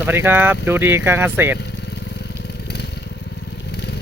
สวัสดีครับ ดูดีการเกษตร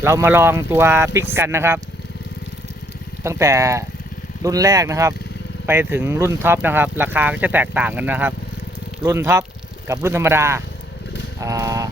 เรามาลองตัวปิกกันนะครับ ตั้งแต่รุ่นแรกนะครับ ไปถึงรุ่นท็อปนะครับ ราคาก็จะแตกต่างกันนะครับ รุ่นท็อปกับรุ่นธรรมดาอ่า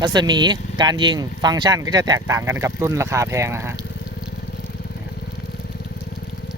รัศมีการยิงฟังก์ชันก็จะแตกต่างกันกับรุ่นราคาแพงนะฮะ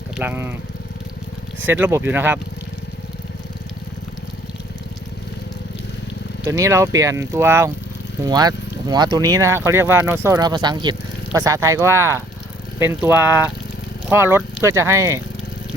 กำลังเซตระบบอยู่นะครับ ตัวนี้เราเปลี่ยนตัวหัวหัวตัวนี้นะฮะเขาเรียกว่าโนโซนะครับภาษาอังกฤษ ภาษาไทยก็ว่าเป็นตัวข้อรถเพื่อจะให้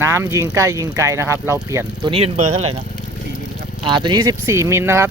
น้ำยิงใกล้ยิงไกลนะครับ เราเปลี่ยนตัวนี้เป็นเบอร์เท่าไหร่นะสี่มิลครับอ่าตัวนี้14มิลนะครับ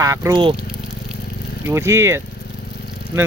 ปากรู อยู่ที่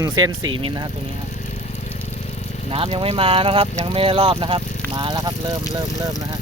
1เซน4มิลนะครับตัวนี้ครับน้ำยังไม่มานะครับ ยังไม่ได้รอบนะครับ มาแล้วครับเริ่มเริ่มเริ่มนะฮะ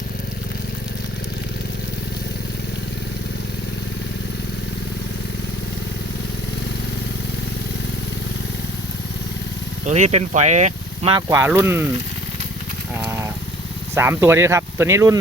ตัวที่เป็นฝอยมากกว่ารุ่นสามตัวนี้ครับ ตัวนี้รุ่น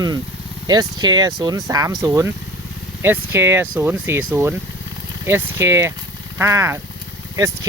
SK 0 3 0 SK 0 4 0 SK 5 SK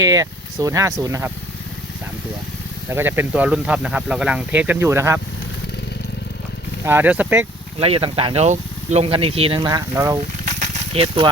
0 5 0นะครับสามตัว แล้วก็จะเป็นตัวรุ่นท็อปนะครับ เรากำลังเทสกันอยู่นะครับเดี๋ยวสเปครายละเอียดต่างๆเดี๋ยวลงกันอีกทีนึงนะฮะแล้วเราเทสตัว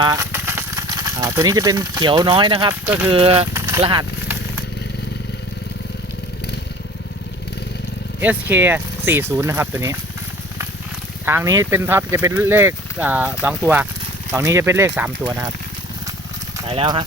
ตัวนี้จะเป็นเขียวน้อยนะครับ ก็คือรหัส SK 40นะครับตัวนี้ ทางนี้เป็นท็อปจะเป็นเลขอ่าสองตัวฝั่งนี้จะเป็นเลขสามตัวนะครับ ไปแล้วฮะ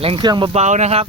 เร่งเครื่องเบาๆนะครับ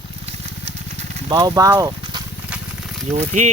เบาๆ อยู่ที่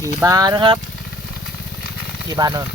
กี่บาร์นะครับกี่บาร์นนท์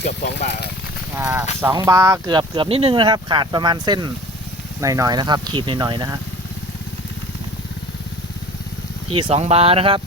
เกือบสองบาทครับอ่าสองบาร์เกือบเกือบนิดนึงนะครับ ขาดประมาณเส้นหน่อยๆนะครับ ขีดหน่อยๆนะฮะ ที่สองบาร์นะครับ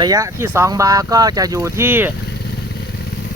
ระยะที่สองบาร์ก็จะอยู่ที่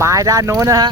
ปลายด้านโน้นนะฮะ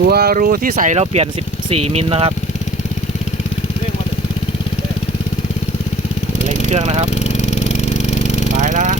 ตัวรูที่ใส่เราเปลี่ยน 14 มิลนะครับเร่งมาถึงเร่งเครื่องนะครับ ไปแล้วฮะ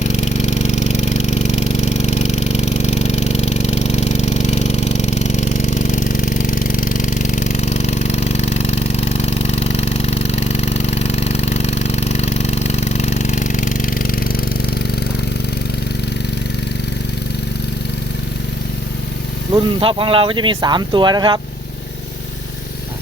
รุ่นท็อปของเราก็จะมี 3 ตัวนะครับ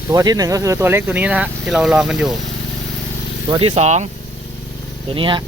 ตัวที่ 1 ก็คือตัวเล็กตัวนี้นะฮะที่เราลองกันอยู่ ตัวที่ 2 ตัวนี้ฮะ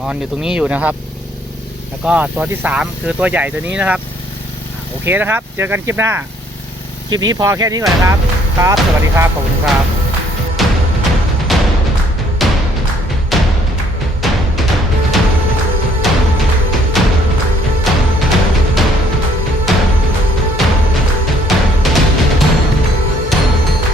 นอนอยู่ตรงนี้อยู่นะครับ แล้วก็ตัวที่ 3 คือตัวใหญ่ตัวนี้นะครับ โอเคนะครับ เจอกันคลิปหน้า คลิปนี้พอแค่นี้ก่อนนะครับ ครับ สวัสดีครับ ขอบคุณครับ